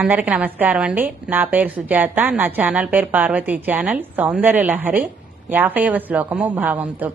అందరికి నమస్కారం అండి. నా పేరు సుజాత నా ఛానల్ పేరు పార్వతీ ఛానల్ సౌందర్య లహరి యాభైవ శ్లోకము భావంతో.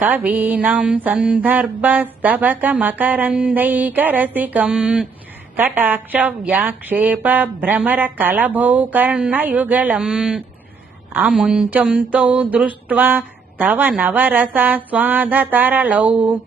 కవీనాం సందర్భస్తకమకరందైకరసికం కటాక్ష వ్యాక్షేప భ్రమర కలభౌ కర్ణయుగళం అముంచం తౌ దృష్ట్వా తవ నవరసాస్వాదతరళౌ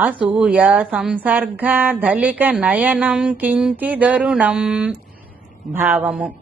అసూయ సంసర్గాధలిక నయనం కించిదరుణం. భావము.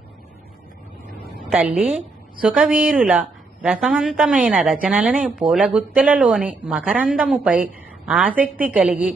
తల్లి సుఖవీరుల రసవంతమైన రచనలని పూలగుత్తులలోని మకరందముపై ఆసక్తి కలిగి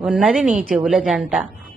ఉన్నది నీ చెవుల జంట.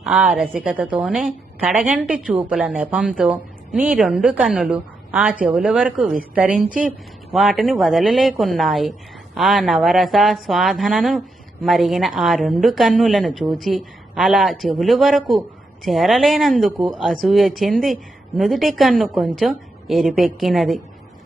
ఆ రసికతతోనే కడగంటి చూపుల నెపంతో నీ రెండు కన్నులు ఆ చెవుల వరకు విస్తరించి వాటిని వదలలేకున్నాయి. ఆ నవరస స్వాధనను మరిగిన ఆ రెండు కన్నులను చూచి అలా చెవుల వరకు చేరలేనందుకు అసూయ చెంది నుదుటి కన్ను కొంచెం ఎరిపెక్కినది.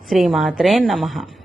శ్రీమాత్రే నమః.